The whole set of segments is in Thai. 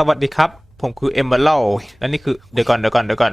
สวัสดีครับ ผมคือเอมเบอร์เล่าและนี่คือเดี๋ยวก่อนเดี๋ยวก่อนเดี๋ยวก่อน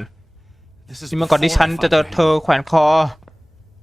This is นี่มันก่อนที่ฉัน before I จะเจอ find เธอแขวนคอ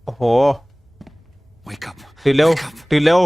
โอ้โห my- Wake up. ตื่นเร็ว Wake up. ตื่นเร็ว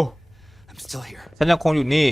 I'm still here. ฉันยังคงอยู่นี่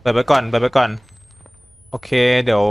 เปิดไปก่อนเปิดไปก่อน โอเคเดี๋ยว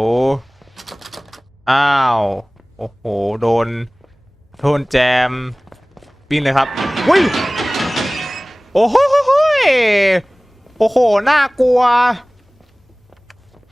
อ้าว โอ้โห โดน โดนแจมวิ่งเลยครับวิโอ้โหโอ้โห น่ากลัว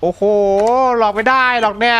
โอ้โห หลอกไม่ได้หรอกเนี่ย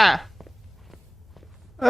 เอ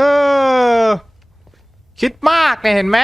อ คิดมากเนี่ยเห็นไหม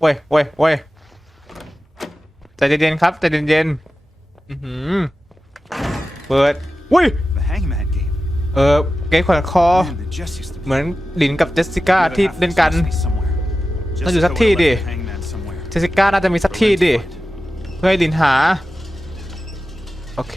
เว้ยเว้ยเว้ยใจเย็นๆครับใจเย็นๆอื้อหือเปิดอุ้ย The Hangman game. เออเกมขวัญคอ Man, the Jess used to be. เหมือนลินกับเจสสิก้า Either ที่ half of เล่น this กัน must be somewhere. ต้องอยู่สัก Jessica ที่ would ดิ have left the Hangman somewhere. เจสสิก้าน่าจะมีสักที่ดิ For Lynn to find. เพื่อให้ลินหา โอเค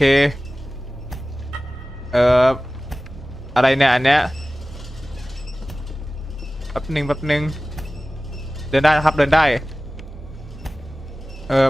เอออะไรเนี่ยอันเนี้ยแป๊บหนึ่งแป๊บหนึ่งเดินได้นะครับเดินได้ เออ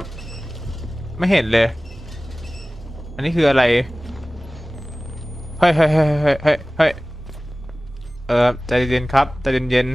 ไม่เห็นเลย อันนี้คืออะไรเฮ้ยเฮ้ยเฮ้ยเฮ้ยเฮ้ยเออใจเย็นครับใจเย็น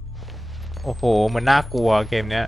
ๆโอ้โหเหมือนน่ากลัวเกมเนี้ย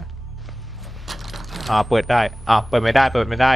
อ่าเปิดได้อ่าเปิดไม่ได้เปิดไม่ได้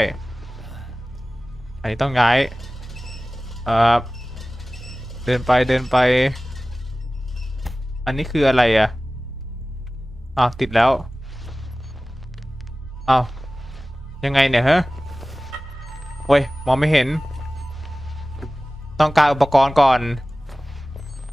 อันนี้ต้องย้าย อ่อเดินไปเดินไป อันนี้คืออะไรอะอ้าวติดแล้วอ้าวยังไงเนี่ยฮะโอ้ยมองไม่เห็น ต้องการอุปกรณ์ก่อน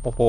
โอ้โห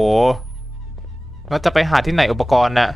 แล้วจะไปหาที่ไหนอุปกรณ์น่ะ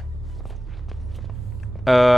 เออ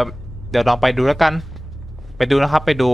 เดี๋ยวลองไปดูแล้วกัน ไปดูนะครับไปดู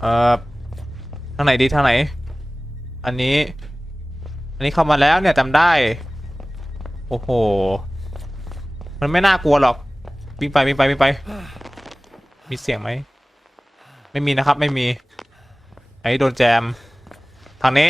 เอ่อทางไหนดีทางไหน อันนี้ อันนี้เข้ามาแล้วเนี่ยจำได้ โอ้โห มันไม่น่ากลัวหรอกวิ่งไปวิ่งไปวิ่งไป มีเสียงไหม ไม่มีนะครับ ไม่มี ไอ้โดนแจม ทางนี้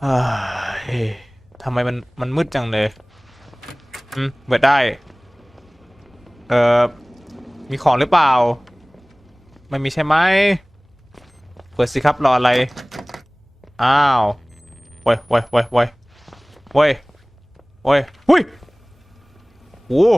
เฮ้ยทำไมมันมันมืดจังเลย อืมเปิดได้ เอ่อ มีของหรือเปล่า ไม่มีใช่ไหม เปิดสิครับรออะไร อ้าวโว้ยโว้ยโว้ยโว้ยโว้ยโว้ยหุ้ยโอ้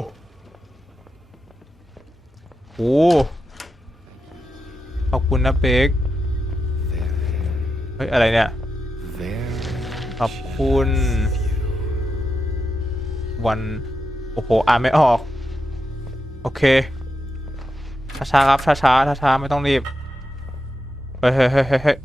โหขอบคุณนะเป๊กเฮ้ย อะไรเนี่ย Very ขอบคุณ วัน โอ้โห อ่านไม่ออก โอเค ช้าๆ ครับ ช้าๆ ช้าๆ ไม่ต้องรีบ เฮ้ยเฮ้ยเฮ้ย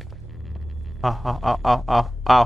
เฮ้ยเฮ้ยเอาเอาเอาเอาเอาเอา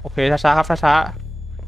โอเคช้าๆครับช้า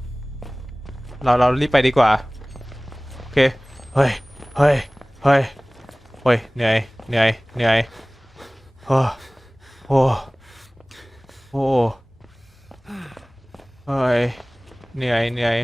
ๆเราเรารีบไปดีกว่า โอเค เฮ้ย เฮ้ย เฮ้ย เฮ้ย เหนื่อย เหนื่อย เหนื่อยโอ้โอ้โอ้เฮ้ย เหนื่อย เหนื่อย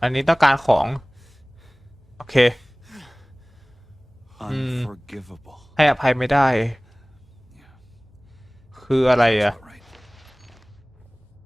อันนี้ต้องการของ โอเค unforgivable. ให้อภัยไม่ได้ คืออะไรอะ All right.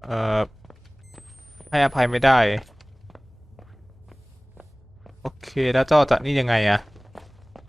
เอ่อ ให้อภัยไม่ได้ โอเค แล้วเจ้าจะนี่ยังไงอะ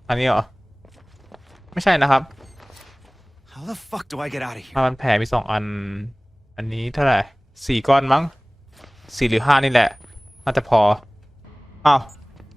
อันนี้เหรอ ไม่ใช่นะครับ How the fuck do I get out of here? ผ้าพันแผลมีสองอัน อันนี้เท่าไหร่สี่ก้อนมั้งสี่หรือห้านี่แหละ น่าจะพอ อ้าว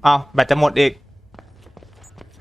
อ้าว แบตจะหมดอีก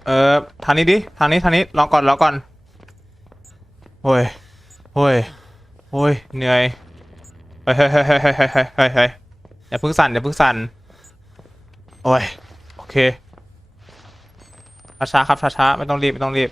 เออทางนี้ดิ ทางนี้ ทางนี้รอก่อนรอก่อนโอ้ยโโอ้ยโอ้ยเหนื่อยเฮ้ยเฮ้ยเฮ้ยเฮ้ยเฮ้ยเฮ้ยเฮ้ยอย่าพึ่งสั่นอย่าเพึ่งสั่นโอ้ยโอเคช้าช้ครับช้าช้ไม่ต้องรีบไม่ต้องรีบ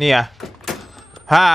นี่อะฮ่า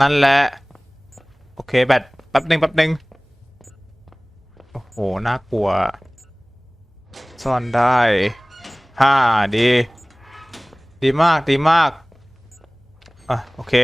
นั่นแหละโอเคแบตแป๊บหนึ่งแป๊บหนึ่งโอ้โหน่ากลัว ซ่อนได้ห้าดี ดีมากดีมาก อะโอเค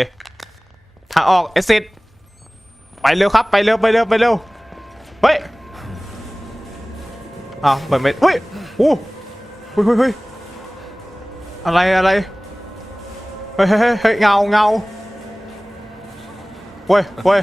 ทางออกเอซิดไปเร็วครับไปเร็วไปเร็วไปเร็วเฮ้ยอ้าวเปิดไม่เฮ้ยโอ้เฮ้ยเฮ้ยเฮ้ยอะไรอะไรเฮ้ยเฮ้ยเฮ้ยเงาเงาเว้ยเว้ย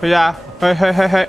พยาเฮ้ยเฮ้ยเฮ้ยเฮ้ย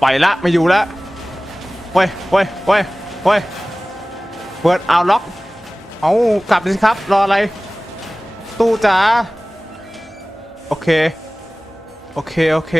ไปละไม่อยู่ละเว้ยเว้ยเว้ยเว้ยเปิดเอาล็อก เอากลับดิครับ รออะไร ตู้จ๋าโอเค โอเค โอเค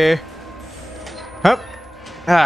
ฮึบอ่า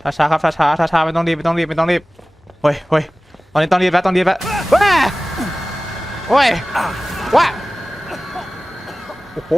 ช้าช้าๆครับช้าช้าช้าช้าๆไม่ต้องรีบไม่ต้องรีบไม่ต้องรีบเฮ้ยเฮ้ยตอนนี้ต้องรีบแล้วต้องรีบแล้วว้าโอ้ยว้าโอ้โห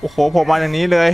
โอ้โหผมมาอย่างนี้เลย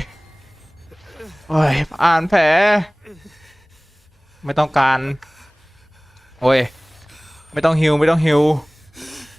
โอ้ยอ่านแผลไม่ต้องการ โอ้ย ไม่ต้องฮิวไม่ต้องฮิว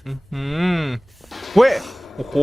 อือหือเว้ยโอ้โห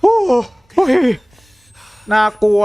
โอ้โหเฮ้ยน่ากลัว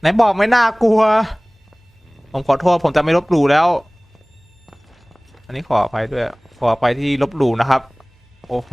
ไหนบอกไม่น่ากลัว ผมขอโทษผมจะไม่ลบหลู่แล้ว อันนี้ขออภัยด้วย ขออภัยที่ลบหลู่นะครับ โอ้โห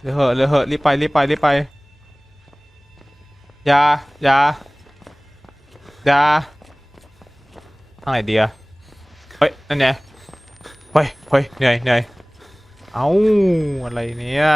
เรือเหอะเรือเหอะรีบไปรีบไปรีบไป อย่าอย่าอย่าางไหนเดียเฮ้ย นั่นไงเฮ้ยเฮ้ยเหนื่อยเหนื่อยเอ้า อะไรเนี่ย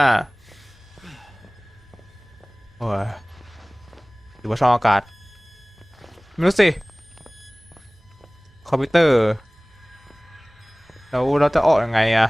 โอ้ยหรือว่าช่องอากาศไม่รู้สิ คอมพิวเตอร์ แล้วเราจะออกยังไงอะ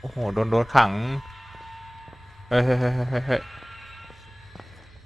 โอ้โห โดนโดนขัง เฮ้ยเฮ้ยเฮ้ยเฮ้ยเฮ้ย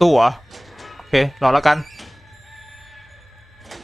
ตู้เหรอโอเค รอแล้วกัน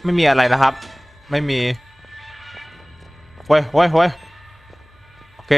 ไม่มีอะไรนะครับ ไม่มีเว้ยเว้ยเว้ยโอเค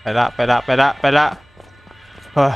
ไปละ ไปละ ไปละ ไปละ เฮ้ย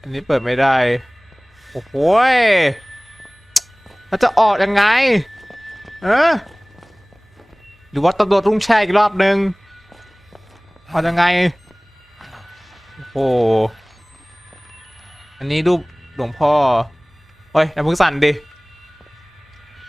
อันนี้เปิดไม่ได้ โอ้โหยมันจะออกยังไง เออหรือว่าตำรวจรุ่งแช่อีกรอบหนึ่งออกยังไง โอ้โห อันนี้รูป หลวงพ่อเฮ้ยอย่าเพิ่งสั่นดิ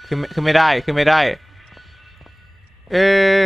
ขึ้นไม่ขึ้นไม่ได้ขึ้นไม่ได้ เอะ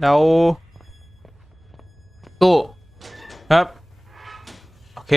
แล้วตู้ครับ โอเค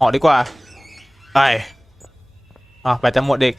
ออกดีกว่าไปอะแบตจะหมดเด็ก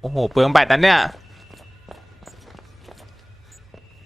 โอ้โหเปลืองแบตนั้นเนี่ย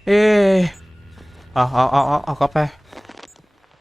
เออเอาเอาเอาเอาเอาเข้าไป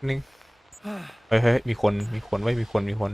หนึ่ง เฮ้ยเฮ้ยมีคนมีคนไว้มีคนมีคน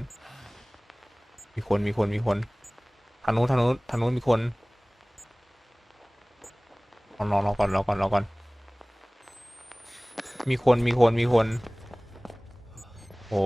มีคนมีคนมีคนทางนู้นทางนู้นทางนู้นมีคนรอรอรอก่อนรอก่อนรอก่อน มีคนมีคนมีคนโอ้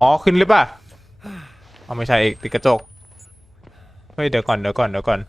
อ๋อขึ้นหรือปล่าเอาไม่ใช่อีกติดกระจกเฮ้ยเดี๋ยวก่อนเดี๋ยวก่อนเดี๋ยวก่อน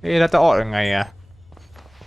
เอ๊ะแล้วจะออกยังไงอะ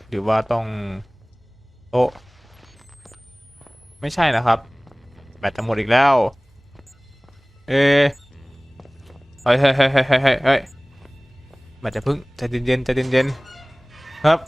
หรือว่าต้องโต๊ะ ไม่ใช่นะครับ แบตจะหมดอีกแล้ว เอเฮ้ยเฮ้ยเฮ้ยเฮ้ยเฮ้ยเฮ้ยเฮ้ยแบตจะพึ่งใจเย็นๆใจเย็นๆครับ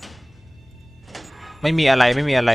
ไม่มีอะไรไม่มีอะไร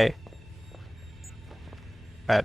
แบต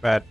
แบต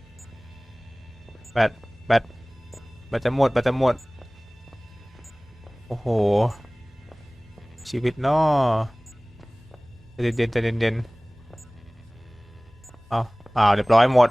แบตแบตแบตจะหมดแบตจะหมด โอ้โห ชีวิตนอใจเย็นๆใจเย็นๆ เอาอ้าวเรียบร้อยหมด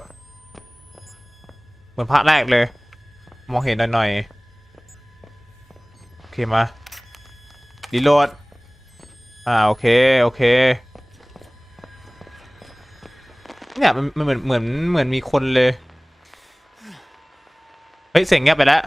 เหมือนพระแรกเลย มองเห็นหน่อยๆโอเคมาดีโหลดอ่าโอเคโอเคเนี่ยมันมันเหมือนเหมือนเหมือนมีคนเลย เฮ้ยเสียงเงียบไปแล้ว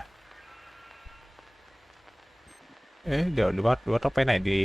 เอ๊ะเดี๋ยวหรือว่าหรือว่าต้องไปไหนดี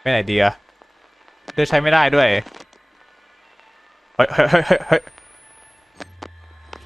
ไปไหนดีอะเดินใช้ไม่ได้ด้วย เฮ้ยเฮ้ยเฮ้ยเฮ้ยเฮ้ย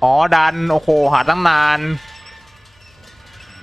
อ๋อ ดัน โอ้โห หาตั้งนาน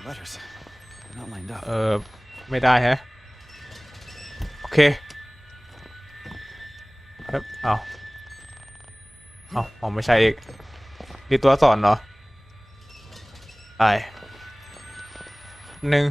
Letters. They're not lined up. เออ ไม่ได้ฮะ โอเคเฮ้ยเอาเอาเอาไม่ใช่อีกนี่ตัวสอนเหรอไปหนึ่ง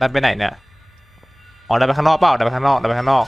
ดันไปไหนเนี่ย อ๋อดันไปข้างนอกเปล่าดันไปข้างนอกดันไปข้างนอก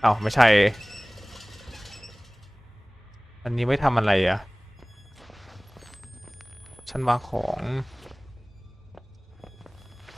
เอาไม่ใช่ อันนี้ไม่ทำอะไรอะฉันวางของ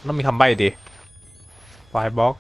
ต้องมีคำใบ้ดิไฟบล็อก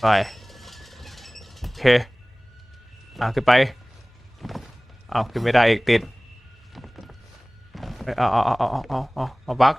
ไปโอเค อะขึ้นไปเอาขึ้นไม่ได้อีกติดเอ้ยเอาเอาเอาเอาเอาเอาเอาบัก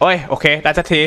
โอ้ย โอเค ได้สักที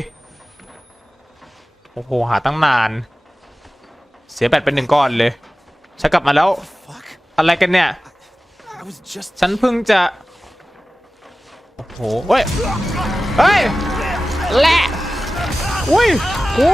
โอ้โห หาตั้งนาน เสียแบตเป็นหนึ่งก้อนเลยฉันกลับมาแล้ว Fuck. อะไรกันเนี่ย I was just. ฉันเพิ่งจะ โอ้โหเฮ้ย เฮ้ย แหละอุ้ยโอ้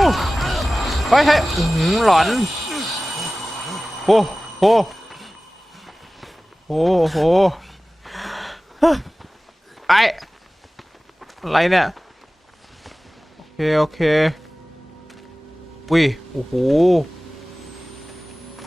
เฮ้ยเฮ้ยอื้อหือหลอน โอ้โหโอ้โหไออะไรเนี่ย โอเค โอเคอุ้ยโอ้โห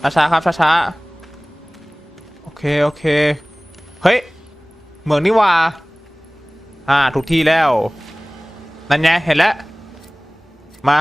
ช้าๆครับช้าๆโอเคโอเคเฮ้ยเหมืองนี่หว่าอ่าถูกที่แล้วนั่นไงเห็นแล้วมา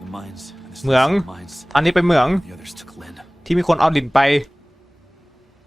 The mines. This is Muang. the mines. อันนี้เป็นเหมือง The others took Lynn. ที่มีคนเอาดินไป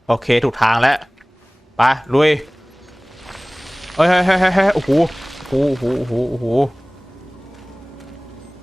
โอเคถูกทางแล้วไปลุยเฮ้ยเฮ้ยเฮ้ยเฮ้ยเฮ้ยโอ้โหโอ้โหโอ้โหโอ้โห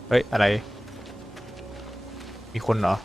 เฮ้ยอะไร มีคนเหรอ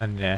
นั่นไง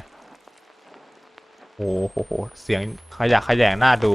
โอ้โหโหเสียงขยะแขยงหน้าดู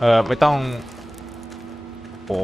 เออไม่ต้อง โอ้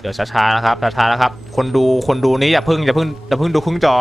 เดี๋ยวช้าๆนะครับช้าๆนะครับ คนดูคนดูนี้อย่าเพิ่งอย่าเพิ่งอย่าเพิ่งดูครึ่งจอ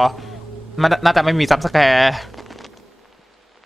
มันน่าจะไม่มีซับสแคร์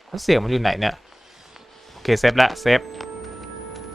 แล้วเสียงมันอยู่ไหนเนี่ย โอเคเซฟแล้วเซฟ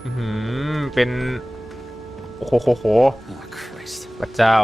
อือหือเป็น โอ้โหโหโห Oh, Christ. พระเจ้า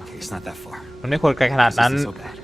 Okay, it's not that far. มันไม่ควรไกลขนาด This นั้น isn't so bad.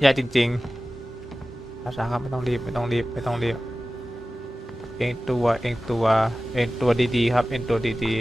แย่จริงๆช้าๆครับไม่ต้องรีบไม่ต้องรีบไม่ต้องรีบ เองตัวเองตัวเองตัวดีๆครับ เองตัวดี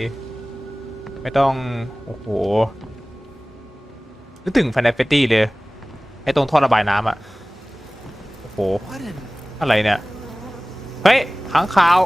ๆ ไม่ต้อง โอ้โหนึกถึงแฟนเฟตตี้เลยไอ้ตรงท่อระบายน้ำอะโอ้โห What in? อะไรเนี่ย เฮ้ยขังขาว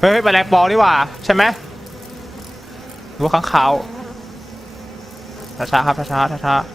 เฮ้ยแมลงปอนี่หว่า ใช่ไหมหรือว่าขังขาว ช้าๆครับช้าๆช้าๆ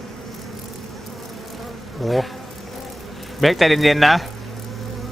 โอ้เบรกใจเย็นๆนะ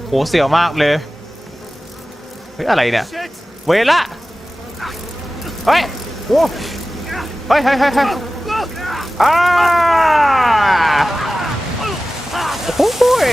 โหเสียวมากเลยเฮ้ยอะไรเนี่ยเวละเฮ้ยโอ้เฮ้ยเฮ้ยเฮ้ยเฮ้ยอ้าโอ้โหย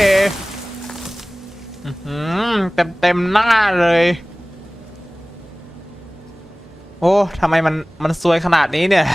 อื้อหือเต็มเต็มหน้าเลย โอ้ทำไมมันมันซวยขนาดนี้เนี่ย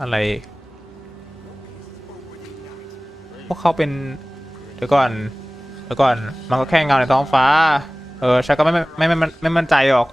อะไร พวกเขาเป็น เดี๋ยวก่อน เดี๋ยวก่อน มันก็แค่เงาในท้องฟ้า เออฉันก็ไม่ไม่ไม่ไม่ไม่มั่นใจหรอก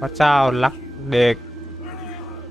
พระเจ้ารักเด็ก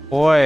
โอ้ย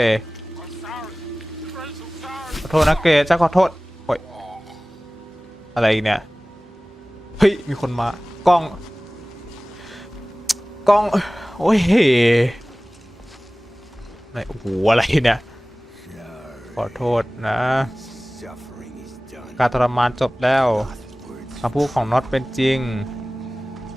ขอโทษนะเกรดฉันขอโทษ โอ้ย อะไรเนี่ย เฮ้ย มีคนมา กล้อง กล้อง โอ้ยไหนโอ้โห อะไรเนี่ย ขอโทษนะ การทรมานจบแล้วคำพูดของน็อตเป็นจริง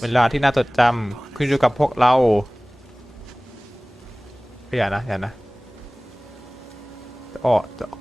เวลาที่น่าจดจำขึ้นอยู่กับพวกเราไม่อย่านะอย่านะจะออจะอ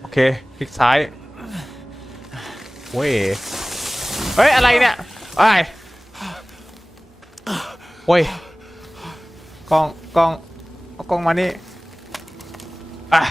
โอเค คลิกซ้ายเว้ย เฮ้ย อะไรเนี่ยไอ้ยโอ้ย กล้อง กล้องเอากล้องมานี่ อะ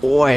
โอ้ย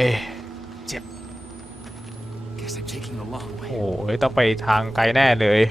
Guess I'm taking the long โอ้ way. ยต้องไปทางไกลแน่เลย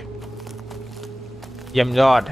เยี่ยมยอด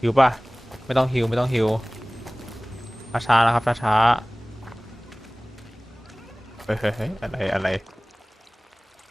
หิวป่ะไม่ต้องหิว ไม่ต้องหิว ช้าๆนะครับ ช้าๆเฮ้ยเฮ้ยเฮ้ยอะไร อะไร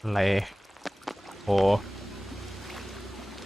อะไร โอ้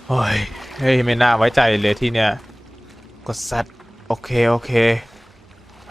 โอ้ย เฮ้ย ไม่น่าไว้ใจเลยที่เนี้ยกดซัดโอเค โอเค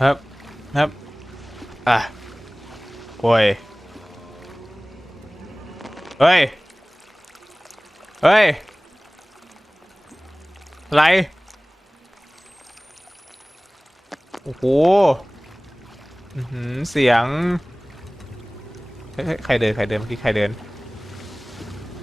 ครับครับอะโอ้ยเฮ้ยเฮ้ยอะไรโอ้โหเสียงใครเดินใครเดินเมื่อกี้ใครเดิน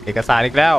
เอกสารอีกแล้ว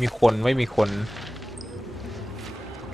มีคนไม่มีคน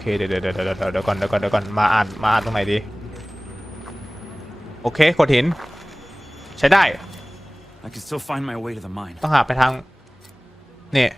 เคเดี๋ยวเดี๋ยวเดี๋ยวเดี๋ยวเดี๋ยวก่อนเดี๋ยวก่อนเดี๋ยวก่อนมาอ่านมาอ่านตรงไหนดี โอเคกดหิน ใช้ได้ I can still find my way to the mine. ต้องหาไปทางเนี่ย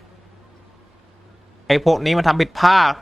ไอ้พวกนี้มันทำผิดพลาด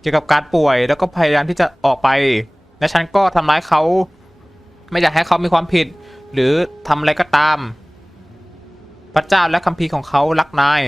เกี่ยวกับการป่วยแล้วก็พยายามที่จะออกไปและฉันก็ทำร้ายเขา ไม่อยากให้เขามีความผิด หรือทำอะไรก็ตาม พระเจ้าและคัมภีร์ของเขารักนาย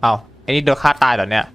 เอาไอ้นี่โดนฆ่าตายเหรอเนี่ย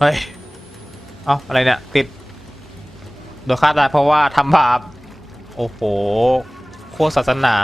เฮ้ย เอาอะไรเนี่ย ติด โดนฆ่าตายเพราะว่าทำบาป โอ้โห โคตรศาสนา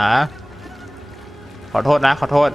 ขอโทษนะ ขอโทษ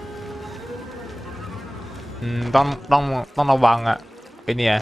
อืม ต้อง ต้อง ต้องระวังอะไอเนี่ย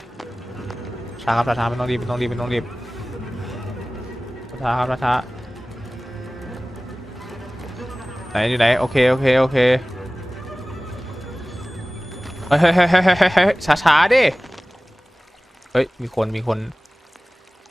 ช้าครับช้าๆไม่ต้องรีบไม่ต้องรีบไม่ต้องรีบช้าครับช้าไหนอยู่ไหนโอเคโอเคโอเคเฮ้ยเฮ้ยเฮ้ยเฮ้ยเฮ้ยช้าช้าดิ เฮ้ย มีคนมีคน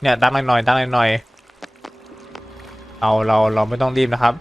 เนี่ยดังหน่อยๆดังหน่อยๆเอาเราเราไม่ต้องรีบนะครับ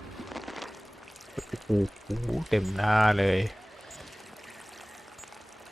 โอ้โหเต็มหน้าเลย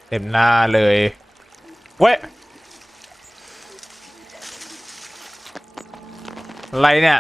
เต็มหน้าเลยเว้ยอะไรเนี่ย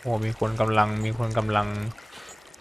โอ้มีคนกำลังมีคนกำลัง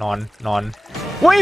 นอนนอนเว้ย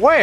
เว้ย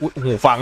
อุ๊ยหูฟัง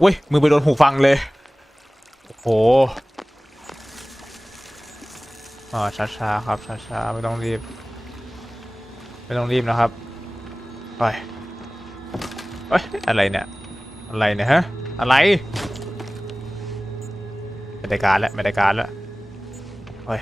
เว้ยมือไปโดนหูฟังเลย โอ้โหอ่าช้าๆครับช้าๆไม่ต้องรีบ ไม่ต้องรีบนะครับไปเอ้ยอะไรเนี่ยอะไรเนี่ยฮะอะไรไม่ได้การแล้วไม่ได้การแล้วเฮ้ย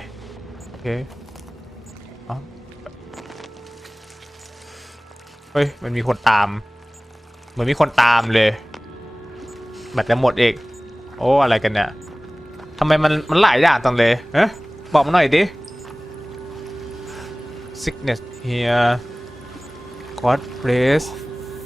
โอเคอ้าเฮ้ยมันมีคนตาม เหมือนมีคนตามเลยแบตจะหมดอีกโอ้อะไรกันเนี่ยทำไมมันมันหลายอย่างจังเลยเอ๊ะบอกมาหน่อยดิ sickness here God bless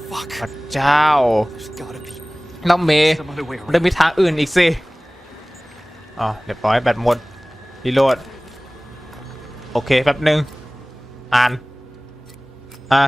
Fuck. พระเจ้า There's gotta be น้องเมย์ some other way มันได้ around. มีทางอื่นอีกสิอ๋อเรียบร้อยแบตหมดรีโหลดโอเคแป๊บหนึ่งอ่านอะ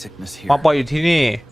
Sickness มา here. ปล่อยอยู่ที่นี่ God bless.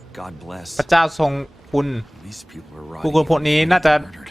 พระเจ้าทรงคุณ These people are ผู้ rotting คนพวกนี้ and น่าจะ murdered.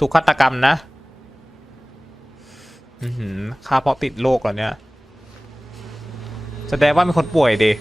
ถูกฆาตกรรมนะอือหือค่าเพราะติดโรคเหรอเนี่ย แสดงว่ามีคนป่วยดิ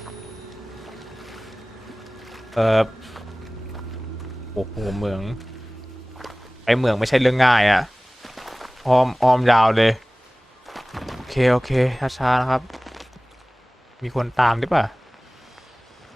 เออโอ้โหเหมือง ไอเหมืองไม่ใช่เรื่องง่ายอะอ้อมอ้อมยาวเลย โอเค โอเคช้าๆนะครับ มีคนตามหรือเปล่า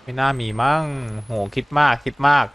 ไม่น่ามีมั้งโหคิดมากคิดมาก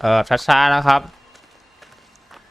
เออช้าๆนะครับ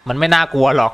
มันไม่น่ากลัวหรอก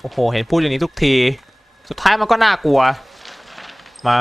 โอ้โห เห็นพูดอย่างนี้ทุกที สุดท้ายมันก็น่ากลัว มา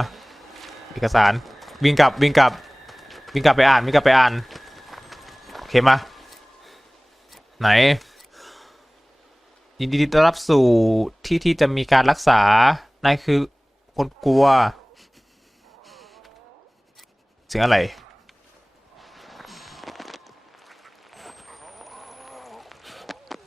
เอกสาร วิ่งกลับวิ่งกลับ วิ่งกลับไปอ่านวิ่งกลับไปอ่าน โอเคมา ไหน ยินดีต้อนรับสู่ที่ที่จะมีการรักษานายคือคนกลัว เสียงอะไร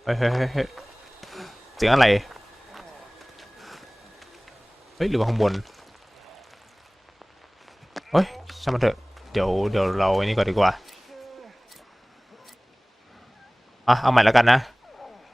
เฮ้ยเฮ้ยเฮ้ยเสียงอะไร เฮ้ยหรือว่าข้างบน เฮ้ยช่างมันเถอะ เดี๋ยวเดี๋ยวเราไอ้นี่ก่อนดีกว่า อะเอาใหม่แล้วกันนะ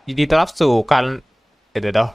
ยินดีต้อนรับสู่การ เดี๋ยวเดี๋ยว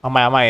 เอาใหม่เอาใหม่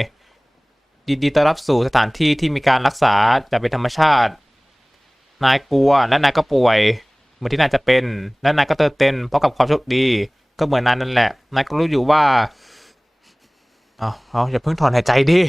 ยินดีต้อนรับสู่สถานที่ที่มีการรักษาแบบเป็นธรรมชาติ นายกลัวและนายก็ป่วย เหมือนที่นายจะเป็น และนายก็เติมเต็มเพราะกับความโชคดี ก็เหมือนนายนั่นแหละ นายก็รู้อยู่ว่าเอาเอาอย่าเพิ่งถอนหายใจดิ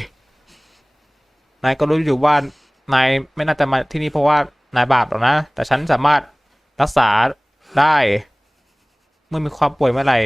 นายก็รู้อยู่ว่านายไม่น่าจะมาที่นี่เพราะว่านายบาปหรอกนะ แต่ฉันสามารถรักษาได้ เมื่อมีความป่วยเมื่อไหร่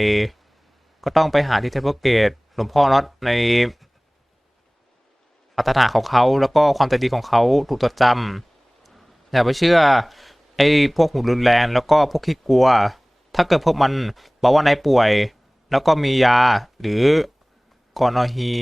ก็ต้องไปหาที่เทเบิลเกตหลวงพ่อน็อตในอัตถาของเขาแล้วก็ความใจดีของเขาถูกจดจำ อย่าไปเชื่อไอ้พวกหูรุนแรงแล้วก็พวกขี้กลัว ถ้าเกิดพวกมันบอกว่านายป่วย แล้วก็มียาหรือกอนอฮี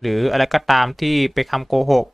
หรืออะไรก็ตามที่เป็นคำโกหก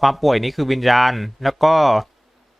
ความป่วยนี้คือวิญญาณ แล้วก็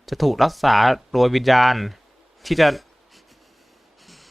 จะถูกรักษาโดยวิญญาณ ที่จะ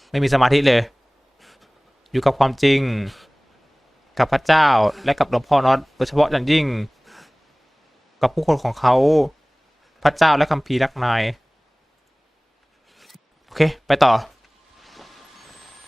ไม่มีสมาธิเลย อยู่กับความจริง กับพระเจ้าและกับหลวงพ่อนอตโดยเฉพาะอย่างยิ่ง กับผู้คนของเขา พระเจ้าและคัมภีร์รักนาย โอเค ไปต่อ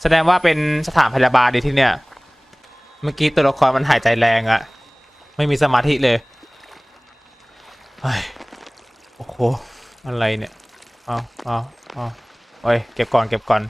แสดงว่าเป็นสถานพยาบาลดีที่เนี่ย เมื่อกี้ตัวละครมันหายใจแรงอะไม่มีสมาธิเลยเฮ้ยโอ้โห อะไรเนี่ยเอาเอาเอาโอ้ย เก็บก่อน เก็บก่อน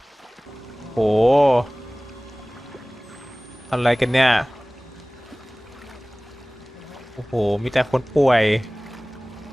โห อะไรกันเนี่ย โอ้โห มีแต่คนป่วย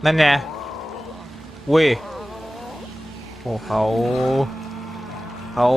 นั่นไง เว้ยโอ้เขาเขา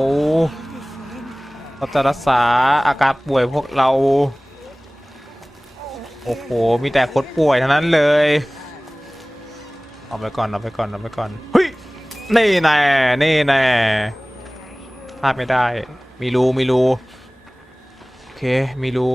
เขาจะรักษาอาการป่วยพวกเรา โอ้โห มีแต่คนป่วยทั้งนั้นเลย เอาไปก่อน เอาไปก่อน เอาไปก่อน เฮ้ย นี่แน่ นี่แน่พลาดไม่ได้ มีรู มีรู โอเค มีรู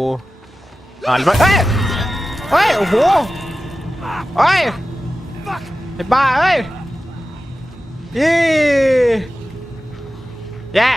อ่านไปเฮ้ย เฮ้ย โอ้โหเฮ้ย ไอ้บ้าเอ้ยยี่แย่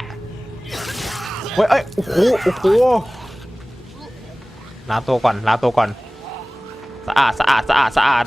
เฮ้ยเอ้ย โอ้โห โอ้โหล้างตัวก่อนล้างตัวก่อน สะอาด สะอาด สะอาด สะอาด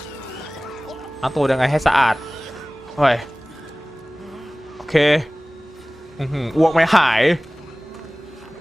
ล้างตัวยังไงให้สะอาด เฮ้ย โอเคอื้มอ้วกไม่หาย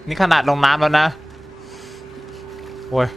นี่ขนาดลงน้ำแล้วนะโอ้ย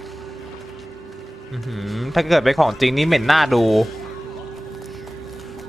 อือหือถ้าเกิดเป็นของจริงนี่เหม็นหน้าดู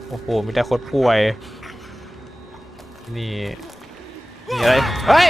โอ้โห มีแต่คนป่วย นี่นี่อะไร เฮ้ย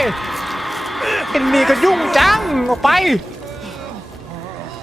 ไอ้นี่ก็ยุ่งจัง ออกไป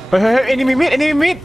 เฮ้ยเฮ้ยเอ้นี่มีมีดไอ้นี่มีมีด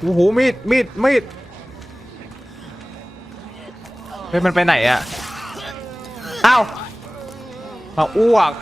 โอ้โห มีด มีด มีด เฮ้ย มันไปไหนอะอ้าว มาอ้วก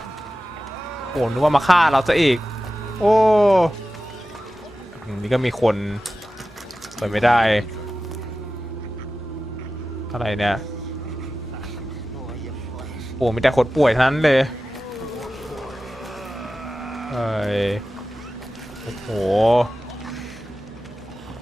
โอ้นึกว่ามาฆ่าเราซะอีก โอ้นี่ก็มีคน ปิดไม่ได้ อะไรเนี่ยโอ้มีแต่คนป่วยทั้นั้นเลยเอ้ยโอ้โห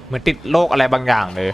เหมือนติดโรคอะไรบางอย่างเลย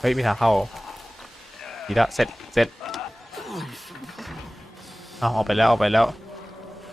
เฮ้ย มีทางเข้าดีละเสร็จเสร็จเอาออกไปแล้วออกไปแล้ว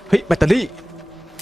เฮ้ย แบตเตอรี่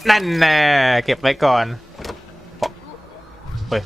นั่นแน่เก็บไว้ก่อนเฮ้ย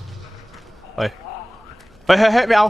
เฮ้ย เฮ้ยเฮ้ยเฮ้ไม่เอา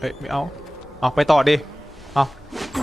เฮ้ยไม่เอา เอาไปต่อดิ เอา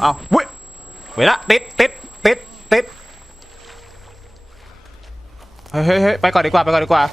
เอาเว้ยเวลาติดติดติดติดเฮ้ยเฮ้ยไปก่อนดีกว่าไปก่อนดีกว่า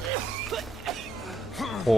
โห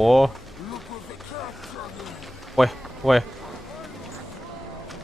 โว้ยโว้ย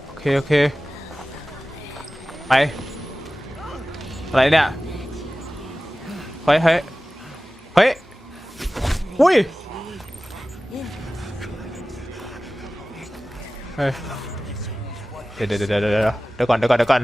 โอเคโอเคไปอะไรเนี่ยเฮ้ยเฮ้ยเฮ้ย อุ้ยเฮ้ยเดี๋ยวเดี๋ยวเดี๋ยวเดี๋ยวก่อนเดี๋ยวก่อนเดี๋ยวก่อน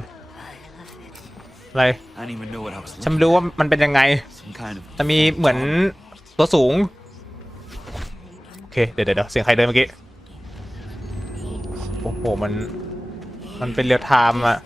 อะไรฉันไม่รู้ว่ามันเป็นยังไงจะมีเหมือนตัวสูงโอเคเดี๋ยวเดี๋ยวเดี๋ยวเสียงใครเดินเมื่อกี้โอ้โหมันมันเป็นเรียลไทม์อะ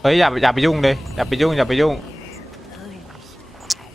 เฮ้ยอย่าอย่าไปยุ่งเลยอย่าไปยุ่งอย่าไปยุ่ง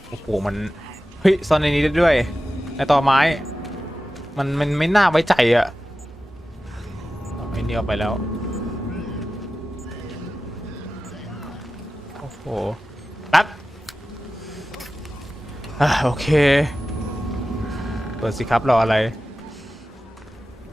โอ้โหมัน เฮ้ยซ่อนในนี้ได้ด้วย ในตอไม้ มันมันไม่น่าไว้ใจอะไอ้นี่ออกไปแล้ว โอ้โหแป๊บอ่าโอเค เปิดสิครับรออะไร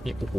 นี่โอ้โห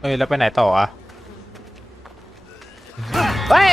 เอ้ยแล้วไปไหนต่ออะเฮ้ย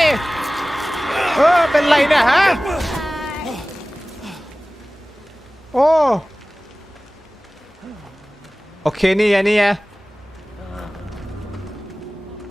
เออเป็นไรเนี่ยฮะ โอ้ โอเค นี่ไงนี่ไง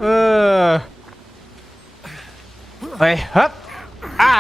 เออเฮ้ยฮึบอะ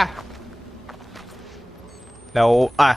แล้วอะ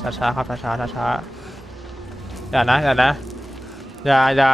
ช้าๆครับช้าๆช้าๆอย่านะอย่านะอย่าอย่า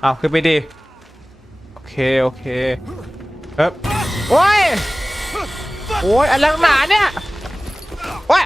เอาขึ้นไปดิโอเค โอเค เฮ้ยโอ้ยโอ้ยอะไรหนาเนี่ยโอ้ย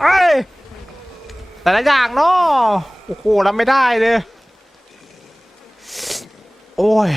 เอ้ยแต่ละอย่างเนาะโอ้โหรับไม่ได้เลย โอ้ย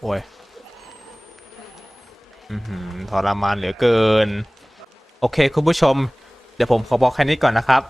โอ้ยอือหือทรมานเหลือเกิน โอเค คุณผู้ชม เดี๋ยวผมขอบอกแค่นี้ก่อนนะครับ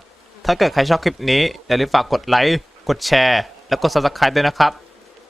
ถ้าเกิดใครชอบคลิปนี้ อย่าลืมฝากกดไลค์ กดแชร์ แล้วกด subscribe ด้วยนะครับ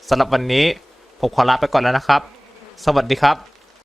สำหรับวันนี้ผมขอลาไปก่อนแล้วนะครับ สวัสดีครับ